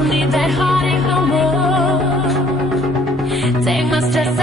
Don't need that heartache no more. Take my stress.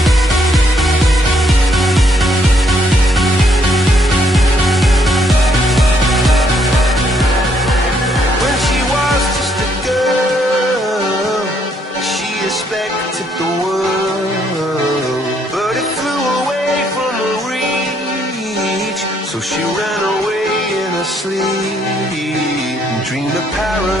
So she ran away in her sleep and dreamed of para,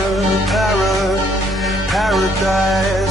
para, paradise.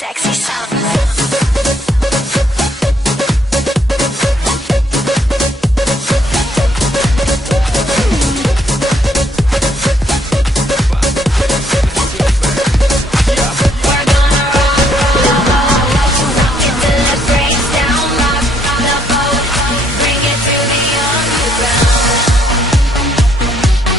sexy sound.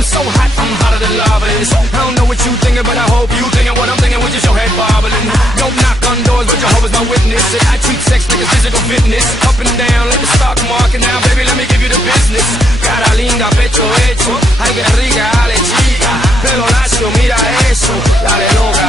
I'm so hot, I'm hotter than lava. I don't know what you thinking, but I hope you thinking what I'm thinking with your head bobbling. Don't knock on doors, but Jehovah's my witness. And I treat sex like a physical fitness. Up and down, like the stock market. Now, baby, let me give you the business. Cara linda, pecho hecho. Ay, que rica, ale chica. Pelo lacio, mira eso. Dale loco.